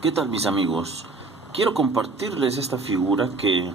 ¿Qué tal mis amigos? Quiero compartirles esta figura que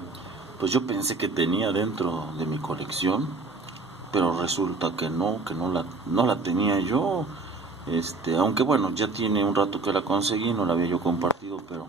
pues yo pensé que tenía dentro de mi colección, pero resulta que no, que no la, no la tenía yo. Este, aunque bueno, ya tiene un rato que la conseguí, no la había yo compartido, pero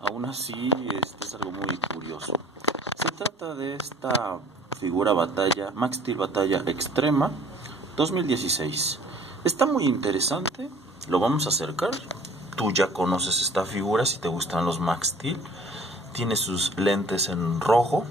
aún así este, es algo muy curioso. Se trata de esta figura batalla, Max Steel Batalla Extrema 2016. Está muy interesante, lo vamos a acercar tú ya conoces esta figura si te gustan los Max Steel. Tiene sus lentes en rojo,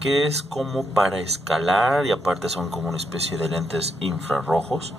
que es como para escalar y aparte son como una especie de lentes infrarrojos.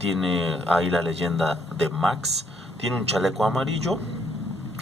Tiene ahí la leyenda de Max. Tiene un chaleco amarillo,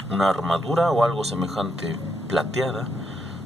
una armadura o algo semejante plateada,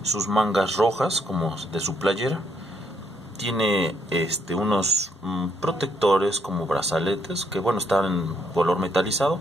sus mangas rojas como de su playera. Tiene este, unos mm, protectores como brazaletes que bueno están en color metalizado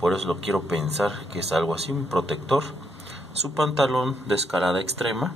por eso lo quiero pensar que es algo así, un protector, su pantalón de escalada extrema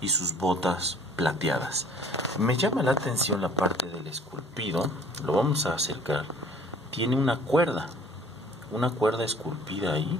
y sus botas plateadas. Me llama la atención la parte del esculpido, lo vamos a acercar, tiene una cuerda, una cuerda esculpida ahí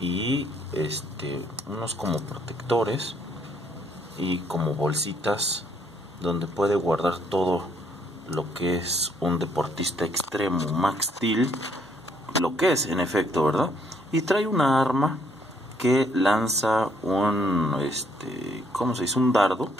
y este unos como protectores y como bolsitas donde puede guardar todo lo que es un deportista extremo Max Steel lo que es en efecto, ¿verdad? Y trae una arma que lanza un, este, ¿cómo se dice? Un dardo,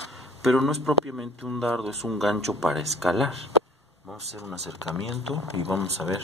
pero no es propiamente un dardo, es un gancho para escalar. Vamos a hacer un acercamiento y vamos a ver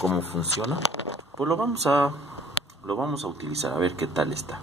cómo funciona. Pues lo vamos a, lo vamos a utilizar, a ver qué tal está.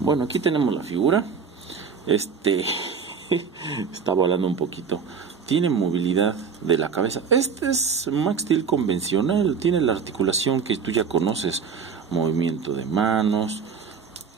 Bueno, aquí tenemos la figura. Este está volando un poquito tiene movilidad de la cabeza. Este es Max convencional, tiene la articulación que tú ya conoces, movimiento de manos,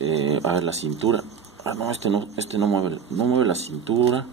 eh, a ver la cintura. Ah, no, este no, este no mueve, no mueve la cintura.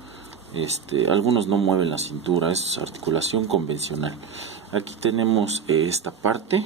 Este, algunos no mueven la cintura, es articulación convencional. Aquí tenemos eh, esta parte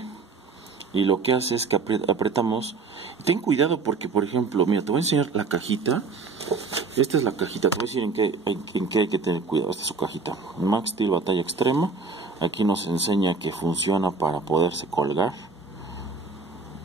y lo que hace es que apretamos. Ten cuidado porque, por ejemplo, mira, te voy a enseñar la cajita. Esta es la cajita, te voy a decir en qué, en qué hay que tener cuidado. Esta es su cajita. Max Steel Batalla Extrema. Aquí nos enseña que funciona para poderse colgar.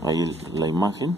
Ahí la imagen.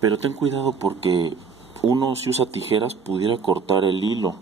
Pero ten cuidado porque uno si usa tijeras pudiera cortar el hilo.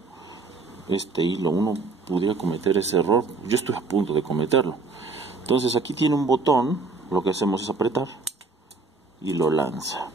Este hilo, uno pudiera cometer ese error. Yo estoy a punto de cometerlo. Entonces aquí tiene un botón lo que hacemos es apretar y lo lanza.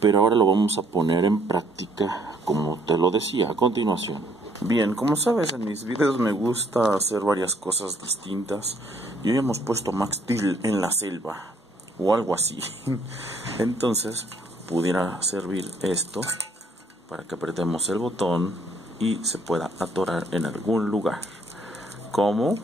Pero ahora lo vamos a poner en práctica como te lo decía a continuación. Bien, como sabes en mis videos me gusta hacer varias cosas distintas. Y hoy hemos puesto Max Steel en la selva o algo así. Entonces pudiera servir esto para que apretemos el botón y se pueda atorar en algún lugar. Como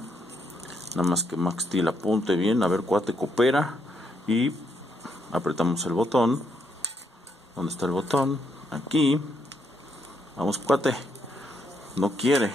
nada más que Max Steel apunte bien a ver cuál te coopera. Y apretamos el botón. ¿dónde está el botón? aquí. Vamos cuate. No quiere.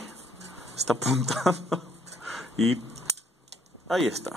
Está apuntando. Y ahí está.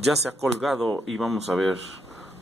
Ya se ha colgado y vamos a ver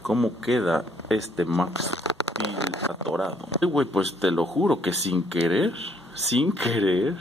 cómo queda este Max Steel atorado. Güey pues te lo juro que sin querer sin querer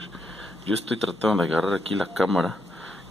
yo estoy tratando de agarrar aquí la cámara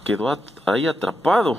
quedó ahí atrapado.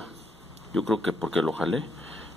Yo creo que porque lo jalé.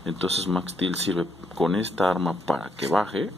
Entonces Max Steel sirve con esta arma para que baje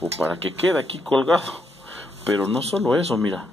o para que quede aquí colgado. Pero no solo eso, mira.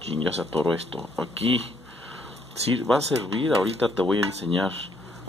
ya se atoró esto. Aquí sí, va a servir. Ahorita te voy a enseñar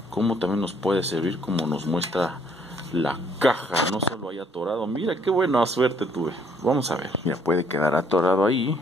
cómo también nos puede servir, como nos muestra la caja. No solo hay atorado. Mira qué buena suerte tuve. Vamos a ver. Mira, puede quedar atorado ahí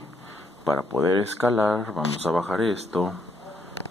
para poder escalar vamos a bajar esto.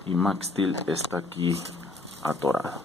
Y Max Steel está aquí atorado.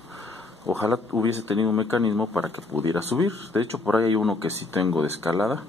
Ojalá hubiese tenido un mecanismo para que pudiera subir. De hecho por ahí hay uno que sí tengo de escalada.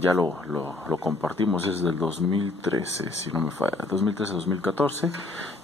Ya lo, lo, compartimos desde el 2013 si no me falla. 2013-2014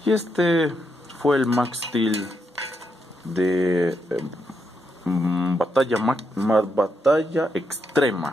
y este fue el Max Steel de eh, batalla, batalla extrema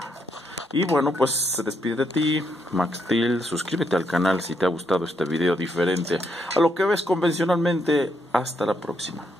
y bueno, pues se despide de ti, Max Steel. Suscríbete al canal si te ha gustado este video diferente a lo que ves convencionalmente. Hasta la próxima.